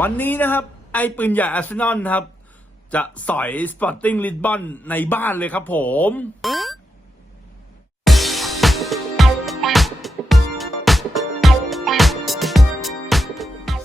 วันนี้นะครับ ไอปืนใหญ่อาร์เซนอลครับ จะสอยสปอร์ติ้งลิสบอนในบ้านเลยครับผม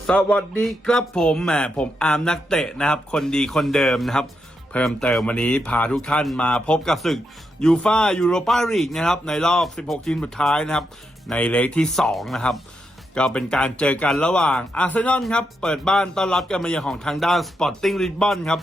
สวัสดีครับผมแหมผมอาร์มนักเตะนะครับ คนดีคนเดิมนะครับ เพิ่มเติมวันนี้พาทุกท่านมาพบกับศึกยูฟายูโรปาลีกนะครับ ในรอบ 16 ทีมสุดท้ายนะครับ ในเลกที่ 2 นะครับ ก็เป็นการเจอกันระหว่างอาร์เซนอลครับ เปิดบ้านต้อนรับกันมาอย่างของทางด้านสปอร์ติ้งลิสบอนครับ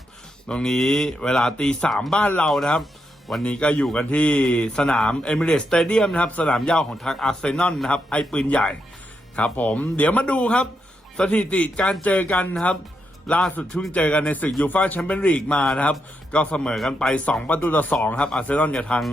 ตรงนี้เวลาตีสามบ้านเรานะครับ วันนี้ก็อยู่กันที่สนามเอมิเรตสเตเดียมนะครับ สนามย้าของทางอาร์เซนอลนะครับ ไอปืนใหญ่ครับผมเดี๋ยวมาดูครับ สถิติการเจอกันนะครับล่าสุดเพิ่งเจอกันในศึกยูฟ่าแชมเปี้ยนลีกมานะครับ ก็เสมอกันไป 2 ประตูต่อ 2 ครับ อาร์เซนอลกับทาง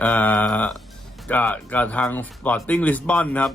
เอ่อกับกับทางสปอร์ติ้งลิสบอนนะครับ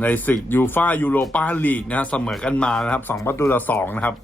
ในศึกยูฟ่ายูโรปาลีกนะเสมอกันมานะครับ2ประตูต่อ2นะครับ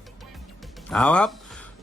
เอาครับ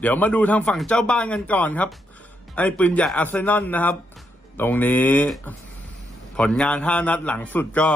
เดี๋ยวมาดูทางฝั่งเจ้าบ้านกันก่อนครับ ไอ้ปืนใหญ่อาร์เซนอลนะครับ ตรงนี้ผลงาน 5 นัดหลังสุดก็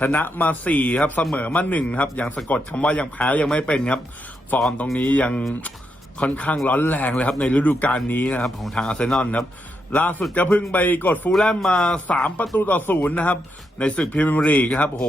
ชนะมา 4 ครับเสมอมา1ครับยังสะกดคำว่ายังแพ้ยังไม่เป็นครับ ฟอร์มตรงนี้ยังค่อนข้างร้อนแรงเลยครับในฤดูกาลนี้นะครับของทางอาร์เซนอลนะครับ ล่าสุดก็พิ่งไปกดฟูลแลมมา 3 ประตูต่อศูนย์นะครับ ในศึกพรีเมียร์ลีกครับโห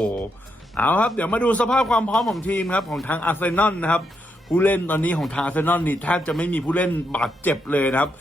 เอาครับ เดี๋ยวมาดูสภาพความพร้อมของทีมครับ ของทางอาร์เซนอลนะครับ ผู้เล่นตอนนี้ของทางอาร์เซนอลนี่แทบจะไม่มีผู้เล่นบาดเจ็บเลยนะครับ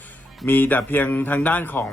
มีแต่เพียงทางด้านของ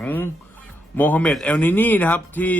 โมฮัมเหม็ดเอลนินี่นะครับที่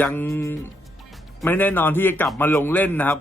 ยังไม่แน่นอนที่จะกลับมาลงเล่นนะครับ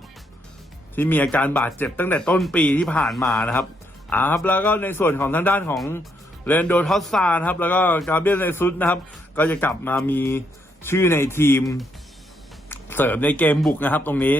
ที่มีอาการบาดเจ็บตั้งแต่ต้นปีที่ผ่านมานะครับอ่าครับแล้วก็ในส่วนของทางด้านของ เรนโดทอสซานะครับ แล้วก็กาเบรียลเนซุสนะครับ ก็จะกลับมามีชื่อในทีม เสริมในเกมบุกนะครับ ตรงนี้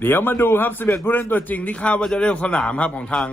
เดี๋ยวมาดูครับ 11 ผู้เล่นตัวจริงที่คาดว่าจะได้ลงสนามครับของทาง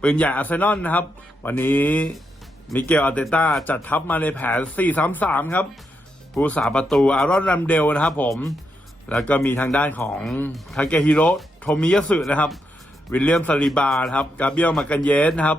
ปืนใหญ่อาร์เซนอลนะครับ วันนี้มิเกลอาร์เตต้าจัดทัพมาในแผน 4-3-3 ครับ ผู้สาประตูอารอนรัมเดลนะครับผม แล้วก็มีทางด้านของทาเกฮิโร่โทมิยะสึนะครับ วิลเลียมซาลิบานะครับ กาเบียลมากันเยสนะครับ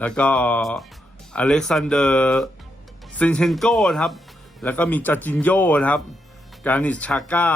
แล้วก็ อเล็กซานเดอร์ซินเชนโกนะครับ แล้วก็มีจอร์จินโยนะครับกานิชชาก้า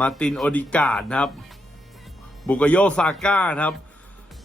มาตินโอดิกาดนะครับ บุกโยซาก้านะครับ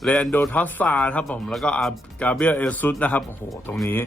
เลนโดทัสซาครับผม แล้วก็อากาเบียเอลซุสนะครับ โอ้โห ตรงนี้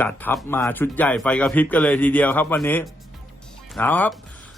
จัดทัพมาชุดใหญ่ไฟกระพริบกันเลยทีเดียวครับวันนี้ เอาครับ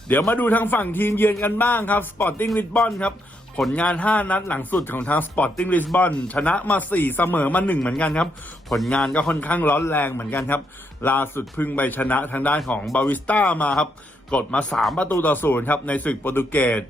เดี๋ยวมาดูทางฝั่งทีมเยือนกันบ้างครับ Sporting Lisbon ครับ ผลงาน 5 นัดหลังสุดของทาง Sporting Lisbon ชนะมา 4 เสมอมา 1 เหมือนกันครับ ผลงานก็ค่อนข้างร้อนแรงเหมือนกันครับ ล่าสุดพึ่งไปชนะทางด้านของบาวิสต้ามาครับ กดมา 3 ประตูต่อศูนย์ครับ ในศึกโปรตุเกส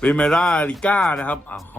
ปิเมราลิก้านะครับโอ้โห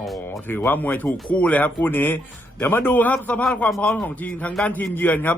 ถือว่ามวยถูกคู่เลยครับคู่นี้ เดี๋ยวมาดูครับสภาพความพร้อมของทีมทางด้านทีมเยือนครับ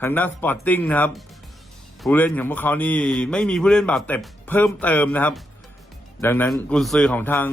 ทางด้านสปอร์ติ้งนะครับ ผู้เล่นของพวกเขานี่ไม่มีผู้เล่นบาดเจ็บเพิ่มเติมนะครับ ดังนั้นกุนซือของทาง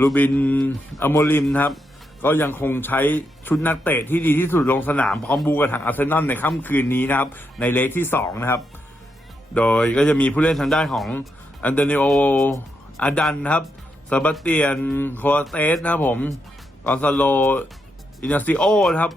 ลูบินอโมลิมนะครับ ก็ยังคงใช้ชุดนักเตะที่ดีที่สุดลงสนามพร้อมบูกับทางอาร์เซนอลในค่ำคืนนี้นะครับ ในเลกที่ 2 นะครับ โดยก็จะมีผู้เล่นทางด้านของอันโตนิโออาดันครับซาบาเตียนโคเตสนะครับผมกอนซาโลอินาซิโอนะครับ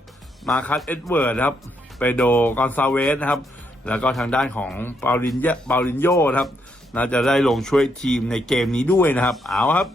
มาคัสเอ็ดเวิร์ดครับเปโดกอนซาเวสนะครับ แล้วก็ทางด้านของเปาลินยเปาลินโยครับ น่าจะได้ลงช่วยทีมในเกมนี้ด้วยนะครับ เอาครับ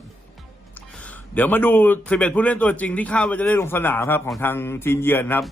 เดี๋ยวมาดู 11 ผู้เล่นตัวจริงที่คาดว่าจะได้ลงสนามครับของทางทีมเยือนครับ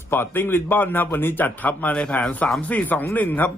Sporting Lisbon ครับวันนี้จัดทัพมาในแผน 3-4-2-1 ครับ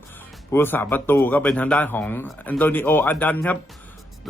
ผู้สาประตูก็เป็นทางด้านของแอนโตนิโออาดันครับ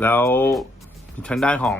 แล้วทางด้านของ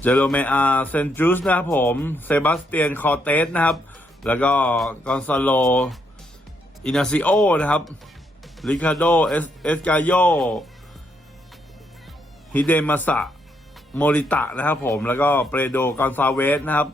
เจโรเมอาเซนจูสนะครับผม เซบาสเตียนคอเตสนะครับ แล้วก็กอนซาโลอินาซิโอนะครับริคาโดเอสเอสกาโยฮิเดมาสะ โมริตะนะครับผมแล้วก็เปรโดกอนซาเวสนะครับ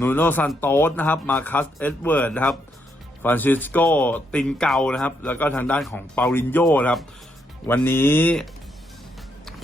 นูโนซันโตสนะครับมาคัสเอ็ดเวิร์ดนะครับฟรานซิสโกตินเกานะครับ แล้วก็ทางด้านของเปาลินโยนะครับ วันนี้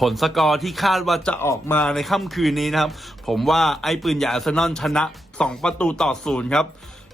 ผลสกอร์ที่คาดว่าจะออกมาในค่ำคืนนี้นะครับ ผมว่าไอ้ปืนใหญ่อาร์เซนอลชนะ 2 ประตูต่อศูนย์ครับ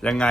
ยังไง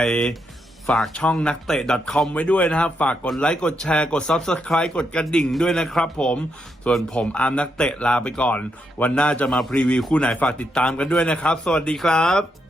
ฝากช่องนักเตะ .com ไว้ด้วยนะครับ ฝากกดไลค์กดแชร์กด Subscribe กดกระดิ่งด้วยนะครับผมส่วนผมอาร์มนักเตะลาไปก่อน วันหน้าจะมาพรีวิวคู่ไหนฝากติดตามกันด้วยนะครับ สวัสดีครับ